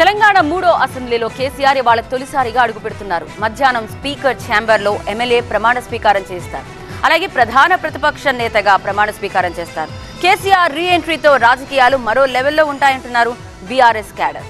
తెలంగాణ మూడో అసెంబ్లీలో కేసీఆర్ ఇవాళ తొలిసారిగా అడుగుపెడుతున్నారు మధ్యాహ్నం స్పీకర్ ఛాంబర్లో ఎమ్మెల్యే ప్రమాణ స్వీకారం చేస్తారు. అలాగే ప్రధాన ప్రతిపక్ష నేతగా ప్రమాణ స్వీకారం చేస్తారు. కేసీఆర్ రీ ఎంట్రీతో రాజకీయాలు మరో లెవెల్లో ఉంటాయంటున్నారు బీఆర్ఎస్ క్యాడర్.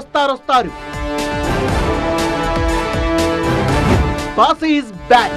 వస్తారు ఈజ్ బ్యాక్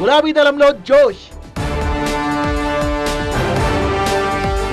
గులాబీ దళంలో జోష్.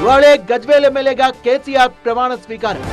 ఇవాళే గజ్వేల్ ఎమ్మెల్యేగా కేసీఆర్ ప్రమాణ స్వీకారం.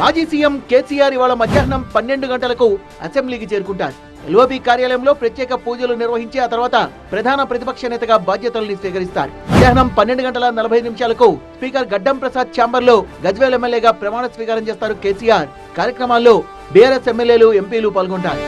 మాజీ సీఎం కేసీఆర్ ఇవాళ మధ్యాహ్నం పన్నెండు గంటలకు అసెంబ్లీకి చేరుకుంటారు. ఎల్ఓబి కార్యాలయంలో ప్రత్యేక పూజలు నిర్వహించి ఆ తర్వాత ప్రధాన ప్రతిపక్ష నేతగా బాధ్యతల్ని స్వీకరిస్తారు. మధ్యాహ్నం పన్నెండు గంటల నలభై నిమిషాలకు స్పీకర్ గడ్డం ప్రసాద్ ఛాంబర్లో గజ్వేల్ ఎమ్మెల్యేగా ప్రమాణ స్వీకారం చేస్తారు కేసీఆర్. కార్యక్రమాల్లో బీఆర్ఎస్ ఎమ్మెల్యేలు ఎంపీలు పాల్గొంటారు.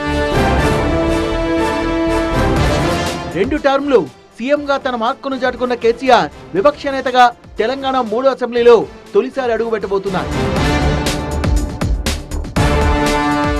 రెండు టర్మ్లు సీఎంగా తన మార్కును చాటుకున్న కేసీఆర్ విపక్ష నేతగా తెలంగాణ మూడో అసెంబ్లీలో తొలిసారి అడుగుపెట్టబోతున్నారు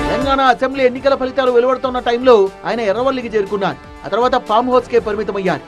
తెలంగాణ అసెంబ్లీ ఎన్నికల ఫలితాలు వెలువడుతున్న టైంలో ఆయన ఎర్రవల్లికి చేరుకున్నారు ఆ తర్వాత ఫామ్ హౌస్ కే పరిమితమయ్యారు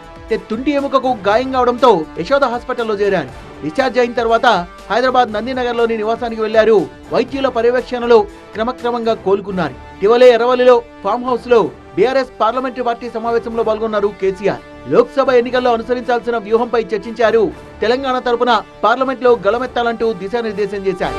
తుంటి ఎముకకు గాయం కావడంతో యశోద హాస్పిటల్లో చేరారు డిశ్చార్జ్ అయిన తర్వాత హైదరాబాద్ నందినగర్లోని నివాసానికి వెళ్ళారు. వైద్యుల పర్యవేక్షణలో క్రమక్రమంగా కోలుకున్నారు. ఇటీవలే ఎర్రవల్లిలో ఫామ్ హౌస్లో బీఆర్ఎస్ పార్లమెంటరీ పార్టీ సమావేశంలో పాల్గొన్నారు కేసీఆర్. లోక్సభ ఎన్నికల్లో అనుసరించాల్సిన వ్యూహంపై చర్చించారు. తెలంగాణ తరపున పార్లమెంట్లో గలమెత్తాలంటూ దిశానిర్దేశం చేశారు.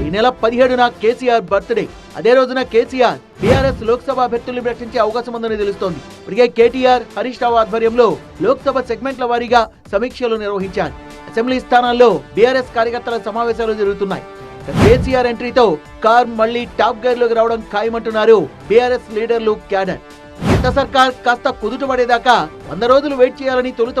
ఈ నెల పదిహేడున కేసీఆర్ బర్త్డే. అదే రోజున కేసీఆర్ బీఆర్ఎస్ లోక్సభ అభ్యర్థుల్ని ప్రకటించే అవకాశం ఉందని తెలుస్తోంది. ఇప్పటికే కేటీఆర్ హరీష్ రావు ఆధ్వర్యంలో లోక్సభ సెగ్మెంట్ల వారీగా సమీక్షలు నిర్వహించారు. అసెంబ్లీ స్థానాల్లో బీఆర్ఎస్ కార్యకర్తల సమావేశాలు జరుగుతున్నాయి. కేసీఆర్ ఎంట్రీతో కార్ మళ్ళీ టాప్ గేర్లోకి రావడం ఖాయమంటున్నారు బీఆర్ఎస్ లీడర్లు క్యాడర్. కొత్త సర్కార్ కాస్త కుదుట పడేదాకా వంద రోజులు వెయిట్ చేయాలని తొలుత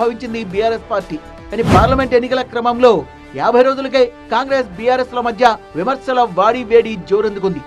భావించింది బీఆర్ఎస్ పార్టీ. కానీ పార్లమెంట్ ఎన్నికల క్రమంలో యాభై రోజులకే కాంగ్రెస్ బీఆర్ఎస్ ల మధ్య విమర్శల వాడి వేడి జోరందుకుంది.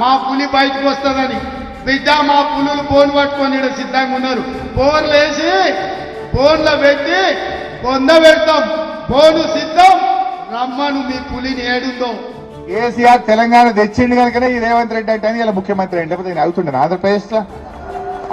మా పులి బయటకు వస్తుందని. బిడ్డ మా పులులు ఫోన్ పట్టుకొని ఈడ సిద్ధంగా ఉన్నారు. ఫోన్లు వేసి ఫోన్లో పెట్టి పొంద పెడతాం. ఫోను సిద్ధం. రమ్మను మీ పులిని ఏడుందో కేసీఆర్ తెలంగాణ తెచ్చిండు కనుకనే ఈ రేవంత్ రెడ్డి అంటే ఇలా ముఖ్యమంత్రి అంటే ఈయన అవుతుండే ఆంధ్రప్రదేశ్లో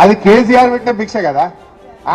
అది కేసీఆర్ పెట్టిన భిక్ష కదా.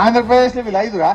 ఆంధ్రప్రదేశ్లో వీళ్ళు ఐదురా?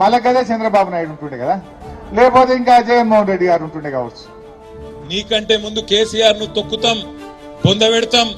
మళ్ళా కదా చంద్రబాబు నాయుడు ఉంటుండే కదా. లేకపోతే ఇంకా జగన్మోహన్ రెడ్డి గారు ఉంటుండే కావచ్చు. నీకంటే ముందు కేసీఆర్ను తొక్కుతాం పొందబెడతాం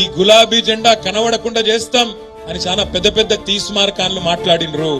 ఈ గులాబీ జెండా కనబడకుండా చేస్తాం అని చాలా పెద్ద పెద్ద తీస్మార్ ఖాన్లు మాట్లాడినరు.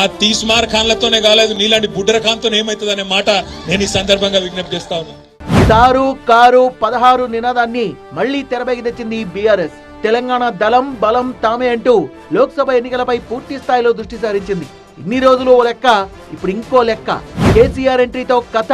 ఆ తీస్మార్ ఖాన్లతోనే కాలేదు నీలాంటి బుడ్డర ఖాన్తో ఏమవుతుందనే మాట నేను ఈ సందర్భంగా విజ్ఞప్తి చేస్తా ఉన్నాను కారు పదహారు నినాదాన్ని మళ్ళీ తెరపైకి తెచ్చింది బీఆర్ఎస్. తెలంగాణ దళం బలం తామే అంటూ లోక్సభ ఎన్నికలపై పూర్తి స్థాయిలో దృష్టి సారించింది. ఇన్ని రోజులు ఓ లెక్క ఇప్పుడు ఇంకో లెక్క. కేసీఆర్ ఎంట్రీతో కథ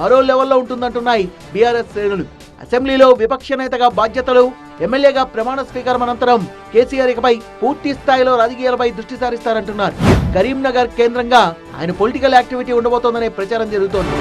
మరో లెవెల్లో ఉంటుందంటున్నాయి బీఆర్ఎస్ శ్రేణులు. అసెంబ్లీలో విపక్ష నేతగా బాధ్యతలు ఎమ్మెల్యేగా ప్రమాణ స్వీకారం అనంతరం కేసీఆర్ ఇకపై పూర్తి స్థాయిలో రాజకీయాలపై దృష్టి సారిస్తారంటున్నారు. కరీంనగర్ కేంద్రంగా ఆయన పొలిటికల్ యాక్టివిటీ ఉండబోతోందనే ప్రచారం జరుగుతోంది.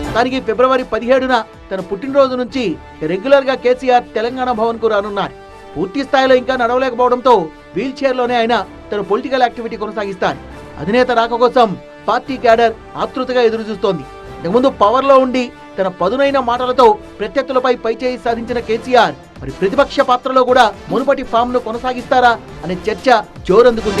దానికి ఫిబ్రవరి పదిహేడున తన పుట్టినరోజు నుంచి రెగ్యులర్గా కేసీఆర్ తెలంగాణ భవన్కు రానున్నారు. పూర్తి స్థాయిలో ఇంకా నడవలేకపోవడంతో వీల్ చైర్లోనే ఆయన తన పొలిటికల్ యాక్టివిటీ కొనసాగిస్తారు. అధినేత రాక కోసం పార్టీ క్యాడర్ ఆతృతగా ఎదురు చూస్తోంది ఇంతకుముందు పవర్లో ఉండి తన పదునైన మాటలతో ప్రత్యర్థులపై పైచేయి సాధించిన కేసీఆర్. మరి ప్రతిపక్ష పాత్రలో కూడా మునుపటి ఫామ్ను కొనసాగిస్తారా? అనే చర్చ జోరందుకుంది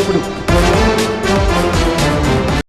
ఇప్పుడు.